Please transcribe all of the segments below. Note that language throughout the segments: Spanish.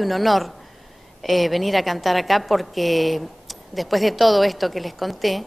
Un honor eh, venir a cantar acá porque después de todo esto que les conté,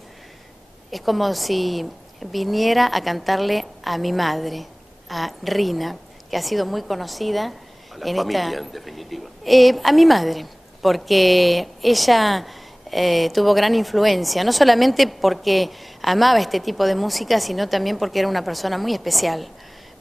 es como si viniera a cantarle a mi madre, a Rina, que ha sido muy conocida. A la en familia, esta, en definitiva. eh, a mi madre, porque ella eh, tuvo gran influencia, no solamente porque amaba este tipo de música, sino también porque era una persona muy especial,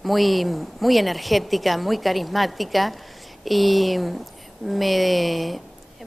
muy, muy energética, muy carismática y me,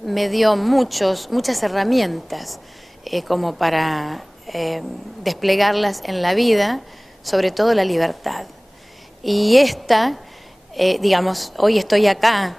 me dio muchos, muchas herramientas eh, como para eh, desplegarlas en la vida, sobre todo la libertad. Y esta, eh, digamos, hoy estoy acá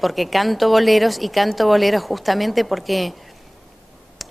porque canto boleros y canto boleros justamente porque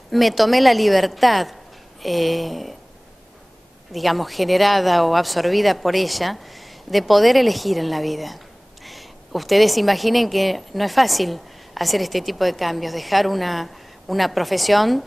me tomé la libertad, digamos, generada o absorbida por ella, de poder elegir en la vida. Ustedes imaginen que no es fácil hacer este tipo de cambios, dejar una, una profesión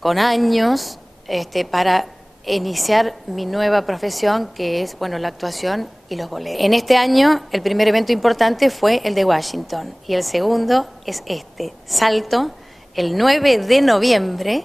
con años este, para iniciar mi nueva profesión, que es bueno, la actuación y los boleros. En este año, el primer evento importante fue el de Washington y el segundo es este, Salto, el 9 de noviembre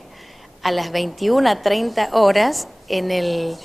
a las 21.30 horas en el,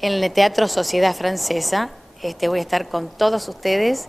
en el Teatro Sociedad Francesa. Este, voy a estar con todos ustedes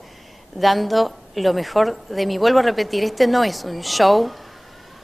dando lo mejor de mí. Vuelvo a repetir, este no es un show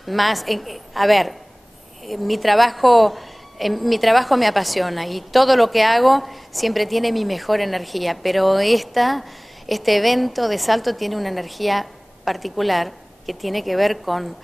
más... a ver, eh, mi trabajo, eh, mi trabajo me apasiona y todo lo que hago siempre tiene mi mejor energía, pero esta, este evento de salto tiene una energía particular que tiene que ver con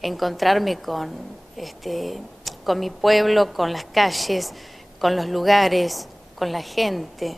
encontrarme con, este, con mi pueblo, con las calles, con los lugares, con la gente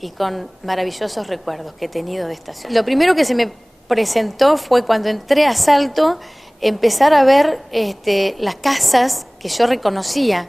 y con maravillosos recuerdos que he tenido de esta ciudad. Lo primero que se me presentó fue cuando entré a Salto, empezar a ver este, las casas que yo reconocía,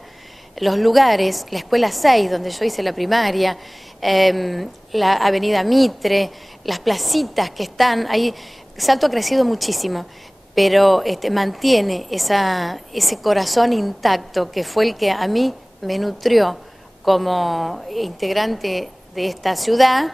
los lugares, la Escuela 6, donde yo hice la primaria, em, la Avenida Mitre, las placitas que están ahí. Salto ha crecido muchísimo, pero este, mantiene ese corazón intacto que fue el que a mí me nutrió como integrante de esta ciudad,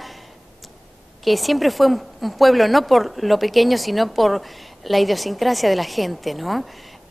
que siempre fue un, pueblo no por lo pequeño, sino por la idiosincrasia de la gente, ¿no?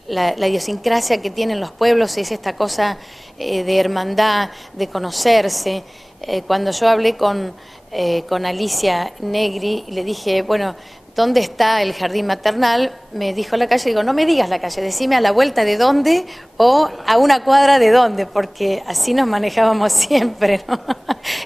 La, la idiosincrasia que tienen los pueblos es esta cosa eh, de hermandad, de conocerse. Eh, cuando yo hablé con, eh, con Alicia Negri y le dije, bueno, ¿dónde está el jardín maternal? Me dijo la calle, digo, no me digas la calle, decime a la vuelta de dónde o a una cuadra de dónde, porque así nos manejábamos siempre, ¿no?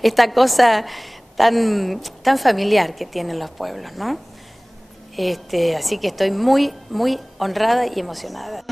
Esta cosa tan, tan familiar que tienen los pueblos, ¿no? Este, así que estoy muy, muy honrada y emocionada.